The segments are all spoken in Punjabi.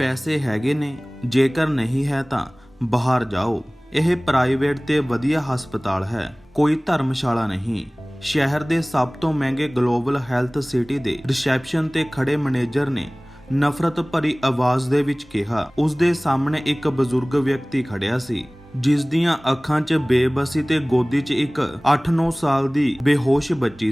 ਪੈਸੇ ਹੈਗੇ ਨੇ, ਜੇਕਰ ਨਹੀਂ ਹੈ ਤਾਂ ਬਾਹਰ ਜਾਓ। ਇਹ ਪ੍ਰਾਈਵੇਟ ਤੇ ਵਧੀਆ ਹਸਪਤਾਲ ਹੈ, ਕੋਈ ਧਰਮਸ਼ਾਲਾ ਨਹੀਂ। ਸ਼ਹਿਰ ਦੇ ਸਭ ਤੋਂ ਮਹਿੰਗੇ ਗਲੋਬਲ ਹੈਲਥ ਸਿਟੀ ਦੇ ਰਿਸੈਪਸ਼ਨ ਤੇ ਖੜੇ ਮੈਨੇਜਰ ਨੇ ਨਫ਼ਰਤ ਭਰੀ ਆਵਾਜ਼ ਦੇ ਵਿੱਚ ਕਿਹਾ। ਉਸ ਦੇ ਸਾਹਮਣੇ ਇੱਕ ਬਜ਼ੁਰਗ ਵਿਅਕਤੀ ਖੜਿਆ ਸੀ, ਜਿਸ ਦੀਆਂ ਅੱਖਾਂ 'ਚ ਬੇਬਸੀ ਤੇ ਗੋਦੀ 'ਚ ਇੱਕ 8-9 ਸਾਲ ਦੀ ਬੇਹੋਸ਼ ਬੱਚੀ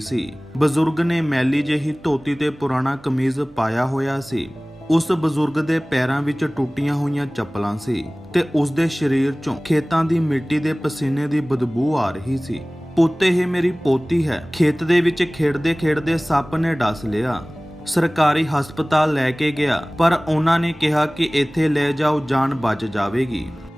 ਸੀ। ਬਜ਼ੁਰਗ ਨੇ ਮੈਲੀ ਜਿਹੀ ਧੋਤੀ ਤੇ ਪੁਰਾਣਾ ਕਮੀਜ਼ ਪਾਇਆ ਹੋਇਆ ਸੀ। ਉਸ ਬਜ਼ੁਰਗ ਦੇ ਪੈਰਾਂ ਵਿੱਚ ਟੁੱਟੀਆਂ ਹੋਈਆਂ ਚੱਪਲਾਂ ਸੀ ਤੇ ਉਸ ਦੇ ਸਰੀਰ 'ਚੋਂ ਖੇਤਾਂ ਦੀ ਮਿੱਟੀ ਦੇ ਪਸੀਨੇ ਦੀ ਬਦਬੂ ਆ ਰਹੀ ਸੀ। ਪੁੱਤ, ਇਹ ਮੇਰੀ ਪੋਤੀ ਹੈ। ਖੇਤ ਦੇ ਵਿੱਚ ਖੇਡਦੇ ਖੇਡਦੇ ਸੱਪ ਨੇ ਡਸ ਲਿਆ। ਸਰਕਾਰੀ ਹਸਪਤਾਲ ਲੈ ਕੇ ਗਿਆ, ਪਰ ਉਹਨਾਂ ਨੇ ਕਿਹਾ ਕਿ ਇੱਥੇ ਲੈ ਜਾਓ, ਜਾਨ ਬਚ ਜਾਵੇਗੀ।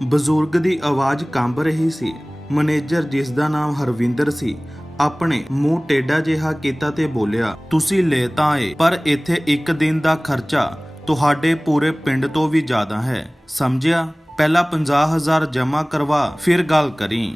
ਬਜ਼ੁਰਗ ਦੀ ਆਵਾਜ਼ ਕੰਬ ਰਹੀ ਸੀ। ਮੈਨੇਜਰ, ਜਿਸ ਦਾ ਨਾਮ ਹਰਵਿੰਦਰ ਸੀ, ਆਪਣੇ ਮੂੰਹ ਟੇਢਾ ਜਿਹਾ ਕੀਤਾ ਤੇ ਬੋਲਿਆ, ਤੁਸੀਂ ਲੈ ਤਾਂ ਆਏ, ਪਰ ਇੱਥੇ ਇੱਕ ਦਿਨ ਦਾ ਖਰਚਾ ਤੁਹਾਡੇ ਪੂਰੇ ਪਿੰਡ ਤੋਂ ਵੀ ਜ਼ਿਆਦਾ ਹੈ। ਸਮਝਿਆ? ਪਹਿਲਾਂ 50000 ਜਮ੍ਹਾਂ ਕਰਵਾ, ਫਿਰ ਗੱਲ ਕਰੀ।